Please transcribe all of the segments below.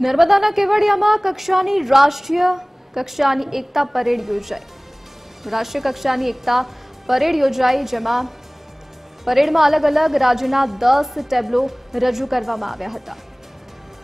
નર્મદાના કેવડિયામાં કક્ષાની રાષ્ટ્રીય કક્ષાની એકતા પરેડ યોજાઈ. રાષ્ટ્રીય કક્ષાની એકતા પરેડ યોજાઈ, જેમાં પરેડમાં અલગ અલગ રાજ્યના દસ ટેબ્લો રજૂ કરવામાં આવ્યા હતા.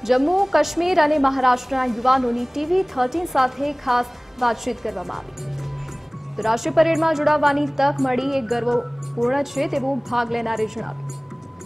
જમ્મુ, કાશ્મીર અને મહારાષ્ટ્રના યુવાનોની ટીવી થર્ટીન સાથે ખાસ વાતચીત કરવામાં આવી. રાષ્ટ્રીય પરેડમાં જોડાવાની તક મળી એ ગર્વપૂર્ણ છે તેવું ભાગ લેનારે જણાવ્યું.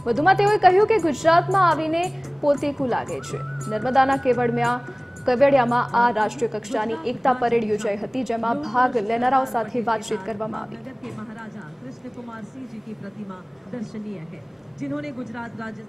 વધુમાં તેઓએ કહ્યું કે ગુજરાતમાં આવીને પોતેકું લાગે છે. નર્મદાના કેવડિયા કેવડિયામાં આ રાષ્ટ્રીય કક્ષાની એકતા પરેડ યોજાઈ હતી, જેમાં ભાગ લેનારાઓ સાથે વાતચીત કરવામાં આવી. મહારાજા કૃષ્ણ કુમાર પ્રતિમા દર્શનીય હૈ જિન્હોને ગુજરાત રાજ્ય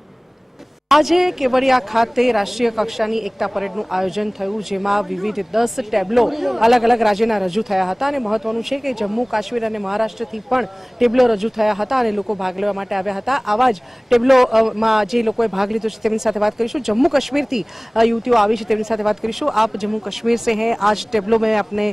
આજે કેવડિયા ખાતે રાષ્ટ્રીય કક્ષાની એકતા પરેડનું આયોજન થયું, જેમાં વિવિધ દસ ટેબ્લો અલગ અલગ રાજ્યના રજૂ થયા હતા. અને મહત્વનું છે કે જમ્મુ, કાશ્મીર અને મહારાષ્ટ્રથી પણ ટેબ્લો રજૂ થયા હતા અને લોકો ભાગ લેવા માટે આવ્યા હતા. આવા જ ટેબ્લોમાં જે લોકોએ ભાગ લીધો છે તેમની સાથે વાત કરીશું. જમ્મુ કાશ્મીરથી યુવતીઓ આવી છે તેમની સાથે વાત કરીશું. આપ જમ્મુ કાશ્મીર સે હૈ. આજ ટેબ્લો મેં આપને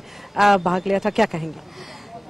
ભાગ લિયા થા. ક્યા કહેંગે?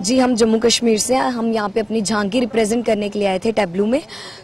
जी, हम जम्मू कश्मीर से हैं हम यहाँ पे अपनी झांकी रिप्रेजेंट करने के लिए आए थे टेब्लू में।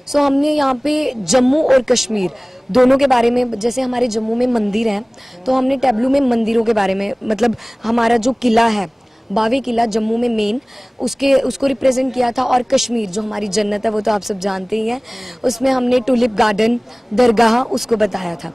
सो हमने यहाँ पे जम्मू और कश्मीर दोनों के बारे में, जैसे हमारे जम्मू में मंदिर हैं तो हमने टेब्लू में मंदिरों के बारे में मतलब हमारा जो किला है, बावी किला जम्मू में मेन उसके, उसको रिप्रेजेंट किया था और कश्मीर, जो हमारी जन्नत है, वो तो आप सब जानते ही हैं। उसमें हमने टूलिप गार्डन दरगाह, उसको बताया था।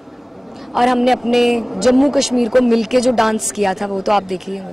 और हमने अपने जम्मू कश्मीर को मिलके जो डांस किया था, वो तो आप देखिए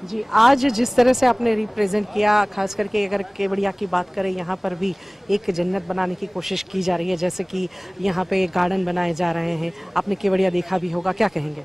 जी, आज जिस तरह से आपने रिप्रेजेंट किया, खास करके अगर केवड़िया की बात करें, यहाँ पर भी एक जन्नत बनाने की कोशिश की जा रही है, जैसे कि यहाँ पे गार्डन बनाए जा रहे हैं। आपने केवड़िया देखा भी होगा, क्या कहेंगे?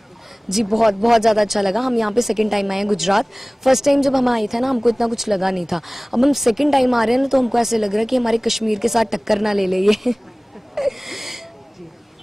जी, बहुत बहुत ज़्यादा अच्छा लगा। हम यहाँ पे सेकंड टाइम आए हैं गुजरात। फ़र्स्ट टाइम जब हम आए थे ना, हमको इतना कुछ लगा नहीं था। अब हम सेकंड टाइम आ रहे हैं ना तो हमको ऐसे लग रहा है कि हमारे कश्मीर के साथ टक्कर ना ले ले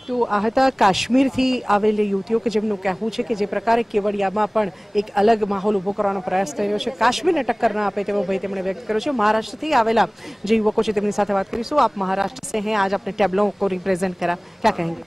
તો આ હતા કાશ્મીરથી આવેલી યુવતીઓ કે જેમનું કહેવું છે કે જે પ્રકારે કેવડિયામાં પણ એક અલગ માહોલ ઊભો કરવાનો પ્રયાસ થઈ રહ્યો છે કાશ્મીરને ટક્કર ના આપે તેવો ભય તેમણે વ્યક્ત કર્યો છે મહારાષ્ટ્રથી આવેલા જે યુવકો છે તેમની સાથે વાત કરીશું આપ महाराष्ट्र से हैं आज अपने टेबलों को रिप्रेजेंट करा क्या कहेंगे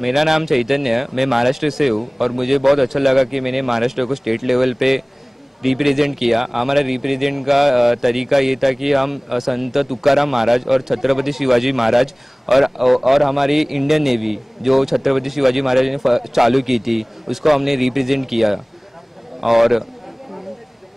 मेरा नाम चैतन्य है मैं महाराष्ट्र से हूँ और मुझे बहुत अच्छा लगा कि मैंने महाराष्ट्र को स्टेट लेवल पे रिप्रेजेंट किया। हमारा रिप्रेजेंट का तरीका ये था कि हम संत तुकाराम महाराज और छत्रपति शिवाजी महाराज और और हमारी इंडियन नेवी जो छत्रपति शिवाजी महाराज ने चालू की थी उसको हमने रिप्रेजेंट किया। और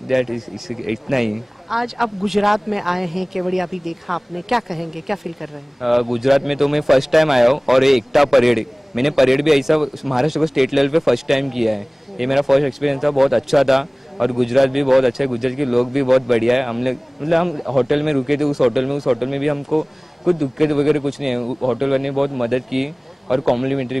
दैट इज़ इतना ही। आज आप गुजरात में आए हैं केवड़िया भी देखा आपने क्या कहेंगे क्या फील कर रहे हैं? गुजरात में तो मैं फ़र्स्ट टाइम आया हूँ और ये एकता परेड मैंने परेड भी ऐसा महाराष्ट्र को स्टेट लेवल पे फ़र्स्ट टाइम किया है। ये मेरा फ़र्स्ट एक्सपीरियंस था बहुत अच्छा था। और गुजरात भी बहुत अच्छा है गुजरात के लोग भी बहुत बढ़िया है हमने मतलब हम होटल में रुके थे उस होटल में उस होटल में भी हमको कुछ दिक्कत वगैरह कुछ नहीं है होटल वाले ने बहुत मदद की और कॉम्प्लीमेंट्री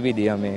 भी दी हमें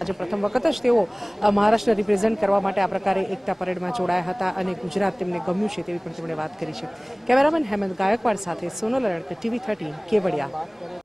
આજે પ્રથમ વખત જ તેઓ અ, મહારાષ્ટ્ર રિપ્રેઝેન્ટ કરવા માટે આ પ્રકારે એકતા પરેડમાં જોડાયા હતા અને ગુજરાત તેમને ગમ્યું છે તેવી પણ તેમણે વાત કરી છે કેમેરામેન હેમંત ગાયકવાડ સાથે સોનલ રણકર ટીવી થર્ટીન કેવડિયા